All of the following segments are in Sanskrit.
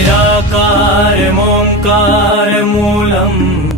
गिराकार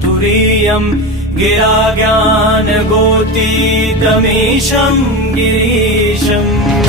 तुरीयम् गिराज्ञान गोतीतमेशम् गिरीशम्।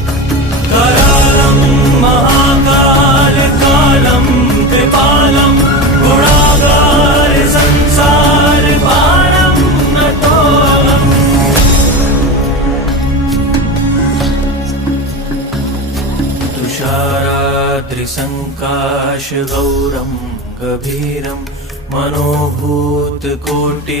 तुषाराद्रिसङ्काशगौरम् गभीरम् मनोभूतकोटि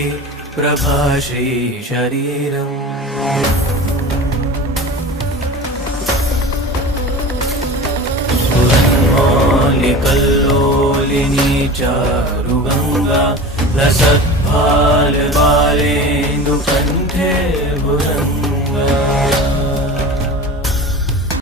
प्रभाषे शरीरम्। कल्लोलिनी चारुगङ्गा लसत्फालवारिणी